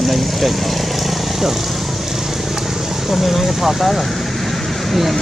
អានឹងចេញចុះខ្ញុំមានឯងថតតើមាន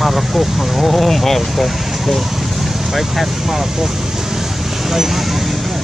មករកុកអូមករកុកទៅបាយខេតមករកុកហើយមក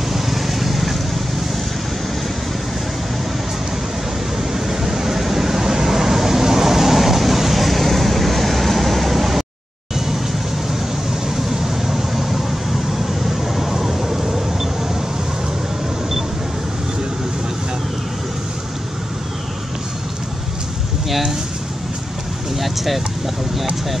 chẹp đặt hồng mai chẹp.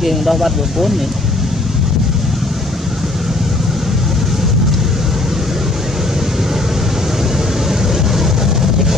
Tiền đo bắt 44 này.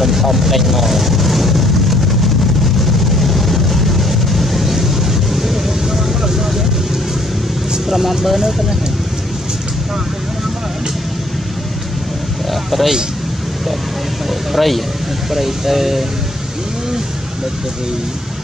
បាត់9នេះជាក្រុមធំដេញមកប្រមាណបើនៅទៅណាព្រៃព្រៃព្រៃទៅដឹកទៅ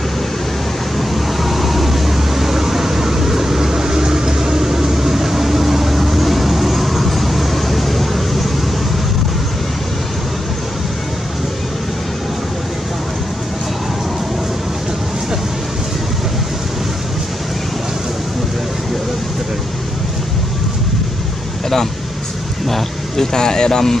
chúng ta Adam.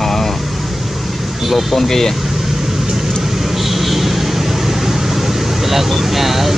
À, Lopon kia. Là cũng nhà ở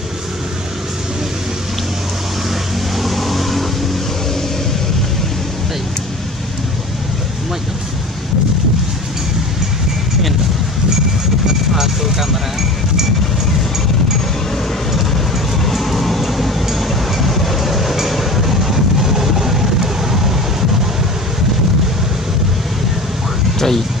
nuestro.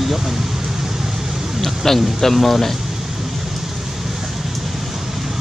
ពីយកអញដឹកដឹងទៅមកណែ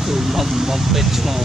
គឺមកមកពេទ្យឆ្មោះ